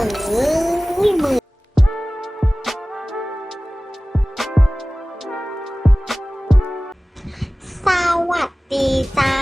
อมือสวัสดีจ้า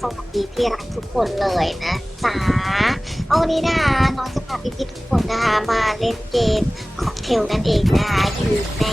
สวัสดีที่รักทุกคนเลยนะจ๊ะเอาวันนี้นะคะน้องจะพาพี่ๆทุกคนนะคะมาเล่นเกมของเทลนั่นเองนะคะอยู่ใน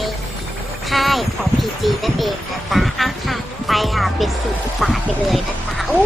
ค่ายของ PG นั่นเองนะจ๊ะอะค่ะ ไปค่ะเป็นสี่สิบบาทไปเลยนะจ๊ะอู้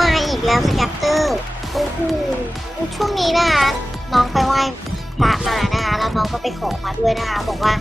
มาอีกแล้วสแกปเตอร์โอ้โหช่วงนี้นะคะน้องไปไหว้พระมานะคะแล้วน้องก็ไปขอมาด้วยนะคะบอกว่า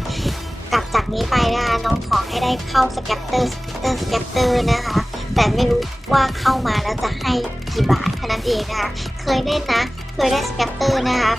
กลับจากนี้ไปนะคะน้องขอให้ได้เข้าสแกปเตอร์สแกปเตอร์สแกปเตอร์นะคะ แต่ไม่รู้ว่าเข้ามาแล้วจะให้กี่บาทแค่นั้นเองนะคะ เคยเล่นนะ เคยได้สแกปเตอร์นะคะ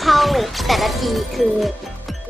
เข้าแต่ละทีคือ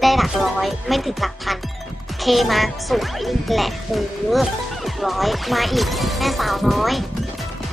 ได้หลักร้อยไม่ถึงหลักพันเคมาสวยแหละเออหกร้อยมาอีกแม่สาวน้อย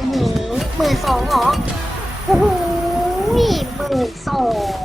หือหมื่นสองหรอโอ้โหหมื่นสอง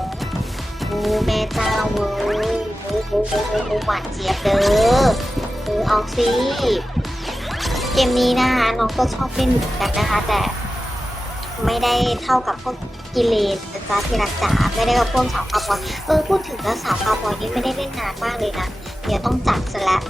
โอ้แม่เจ้าเว้ยโอ้โหโอ้โหโหหวานเจี๊ยบเด้อเอออาสิเกมนี้นะคะน้องก็ชอบเล่นเหมือนกันนะคะ แต่ไม่ได้เท่ากับพวกกิเลนนะจ๊ะที่รักจ๋าไม่ได้กับพวกสาวคาร์บอยเออพูดถึงแล้วสาวคาร์บอยนี่ไม่ได้เล่นนานมากเลยนะ เดี๋ยวต้องจัดซะแล้ว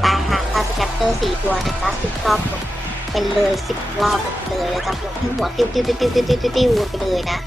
ไปค่ะคาสแกปเตอร์สี่ตัวนะจ๊ะสิบรอบหมด เป็นเลยสิบรอบไปเลยนะจ๊ะลงที่หัวติ้วติ้วติ้วติ้วติ้วติ้วติ้วไปเลยนะ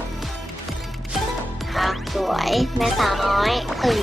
สวยแม่สาวน้อยตื่น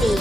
สี่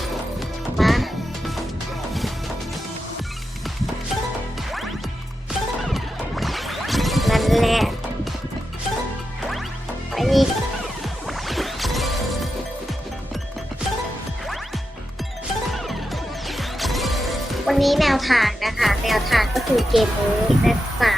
วันนี้แนวทางนะคะ แนวทางก็คือเกมนี้นะจ๊ะ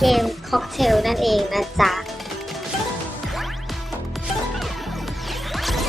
เกมค็อกเทลนั่นเองนะจ๊ะ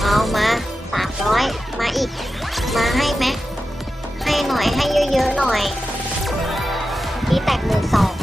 เอามาสามร้อยมาอีก มาให้ไหมให้หน่อยให้เยอะๆหน่อยนี่แตกหมื่นสอง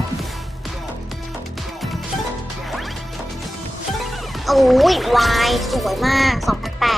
โอ้ยวายสวยมากสองพันแปด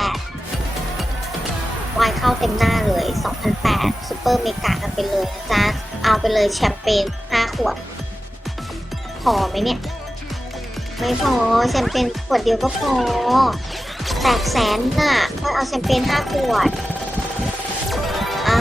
วายเข้าเต็มหน้าเลย 2008ซูเปอร์เมกากันไปเลยนะจ๊ะ เอาไปเลยแชมเปญ5ขวด พอไหมเนี่ย ไม่พอแชมเปญขวดเดียวก็พอ แตกแสนน่ะก็เอาแชมเปญ5ขวด อ่า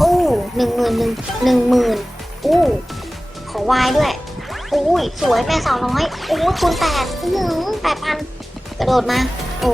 อู้หนึ่งหมื่นหนึ่งหนึ่งหมื่นอู้ขอวายด้วย อุ้ยสวยแม่สาวน้อยโอ้คูณแปดอื้อหือแปดพันกระโดดมา โอ้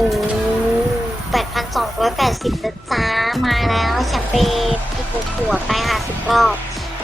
แปดพันสองร้อยแปดสิบนะจ๊ะมาแล้วแชมเปญอีกหกขวดไปค่ะสิบรอบ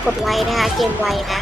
กดไว้นะคะ เกมไวนะ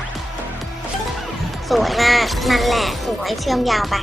สวยมากนั่นแหละ สวยเชื่อมยาวไป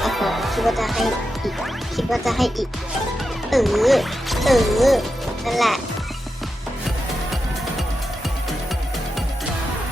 โอ้โหคิดว่าจะให้อีก คิดว่าจะให้อีกเออเออนั่นแหละ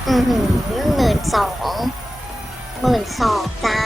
อือหือหมื่นสองหมื่นสองจ้า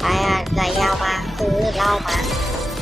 ไปอะไหลยาวมาคือเหล่ามา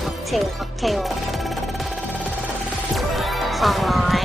ค็อกเทลค็อกเทลสองร้อย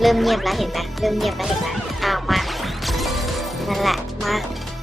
เริ่มเงียบแล้วเห็นไหมเริ่มเงียบแล้วเห็นไหมเอาวมา นั่นแหละ มา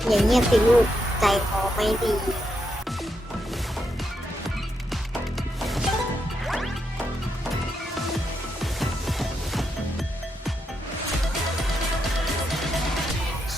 อย่างเงียบสิลูก ใจคอไม่ดี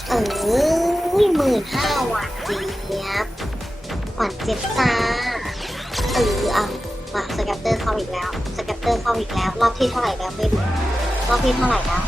เออหมื่นห้าหวานเจี๊ยบหวานเจี๊ยบจ้าเออเอามาสแกปเตอร์เข้าอีกแล้ว สแกปเตอร์เข้าอีกแล้ว รอบที่เท่าไหร่แล้วไม่รู้ รอบที่เท่าไหร่แล้ว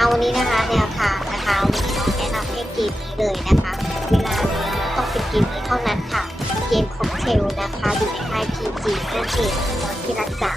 เอาวันนี้นะคะแนวทางนะคะวันนี้น้องแนะนำให้เกมนี้เลยนะคะ เวลานี้ต้องเป็นเกมนี้เท่านั้นค่ะ เกมค็อกเทลนะคะอยู่ในค่าย PG นั่นเองน้องที่รักษา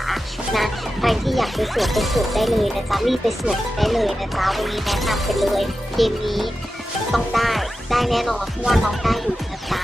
นะใครที่อยากไปสวดไปสวดได้เลยนะจ๊ะรีบไปสวดได้เลยนะจ๊ะวันนี้แนะนำไปเลย เกมนี้ต้องได้ได้แน่นอนเพราะว่าน้องได้อยู่นะจ๊ะ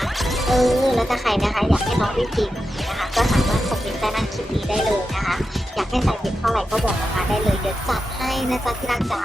เออแล้วถ้าใครนะคะ อยากให้น้องได้เกมนี้นะคะก็สามารถคอมเมนต์ใต้หน้าคลิปนี้ได้เลยนะคะ อยากให้ใส่เป็นเท่าไหร่ก็บอกมาได้เลยเดี๋ยวจัด ให้นะจ๊ะที่รักจ๋า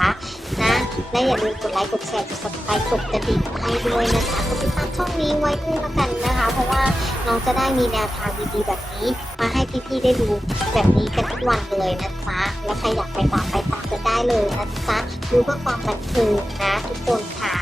นะ และอย่าลืมกดไลค์กดแชร์กด subscribe กดกระดิ่งให้ด้วยนะคะกดติดตามช่องนี้ไว้ด้วยละกันนะคะ เพราะว่าน้องจะได้มีแนวทางดีๆแบบนี้ มาให้พี่ๆได้ดูแบบนี้กันทุกวันเลยนะจ๊ะแล้วใครอยากไปตามไปตามกันได้เลยนะจ๊ะดูเพื่อความบันเทิงนะ ทุกคนค่ะ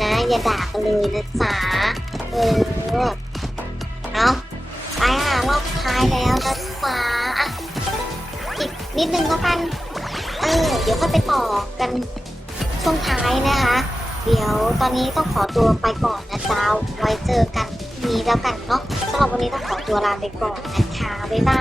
นะอย่าด่ากันเลยนะจ๊ะเออเอาไปค่ะรอบท้ายแล้วนะจ๊ะอะอีกนิดนึงแล้วกัน เออเดี๋ยวค่อยไปต่อกันช่วงท้ายนะคะ เดี๋ยวตอนนี้ต้องขอตัวไปก่อนนะจ้าวไว้เจอกันนี้แล้วกันเนาะสำหรับวันนี้ต้องขอตัวลาไปก่อนนะคะบ๊ายบา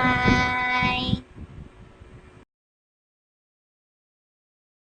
ย